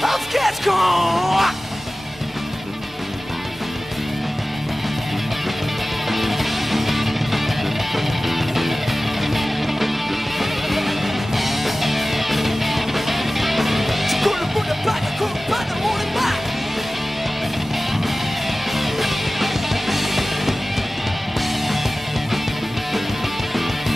Let's get going.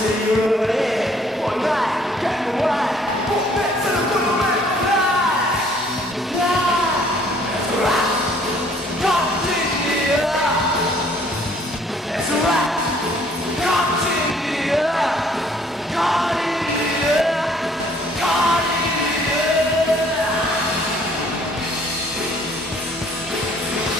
to you.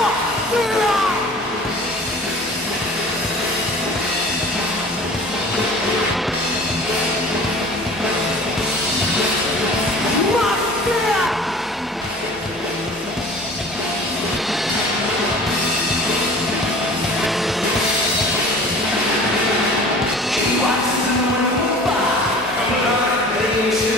うわ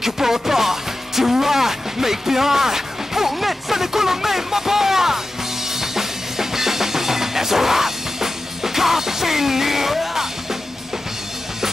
que peux pas Tu vois, mec bien Pour mettre ça ne même pas It's a Rat Continue.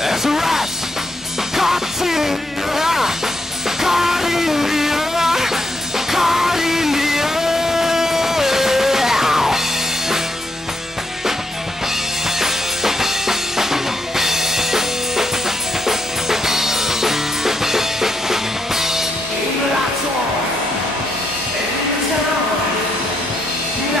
It's a Rat Continue.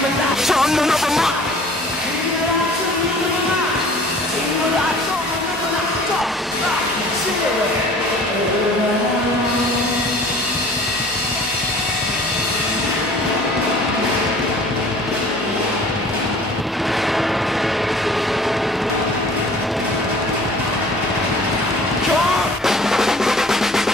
Yeah.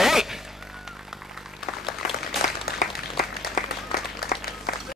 hey, hey.